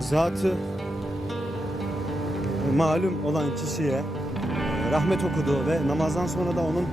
zatı malum olan kişiye rahmet okuduğu ve namazdan sonra da onun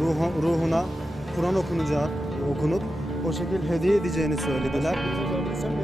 ruhu, ruhuna Kur'an okunacağı okunup o şekilde hediye edeceğini söylediler.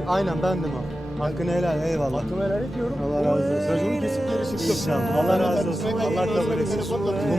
Aynen bendim o. Hakkını helal eyvallah. Hakkımı helal etmiyorum. Allah razı olsun. Raconu kesip geri çıktım. İnşallah. Allah razı olsun. Allah kabul etsin.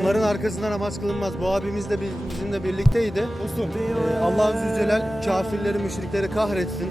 Bunların arkasında namaz kılınmaz. Bu abimiz de biz- bizimle birlikteydi. Dostum. Ee, Allah Zülcelal kafirleri, müşrikleri kahretsin.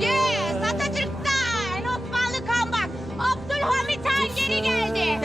Yes, Atatürk'ten Osmanlı comeback. Abdülhamit Han geri geldi.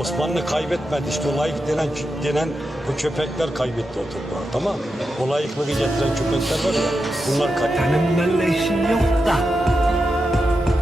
Osmanlı kaybetmedi işte o layık denen, denen bu köpekler kaybetti o toprağı tamam mı? O layıklığı getiren köpekler var ya bunlar kaybetti. Benim benimle işim yok da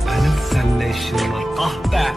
Benim seninle işim var kahpe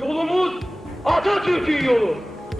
Yolumuz Atatürk'ün yolu.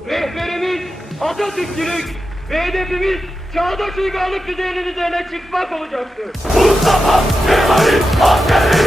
Rehberimiz Atatürkçülük ve hedefimiz çağdaş uygarlık düzeyinin üzerine çıkmak olacaktır.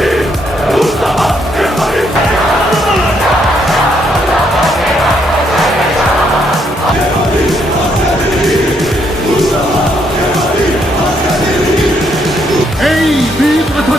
Ey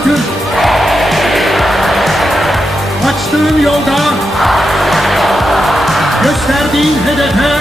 Atatürk! Açtığın yolda gösterdiğin hedefe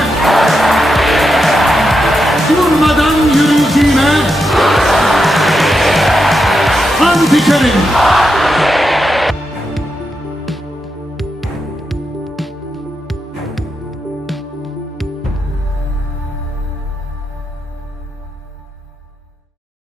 durmadan yürüyeceğime and içerim.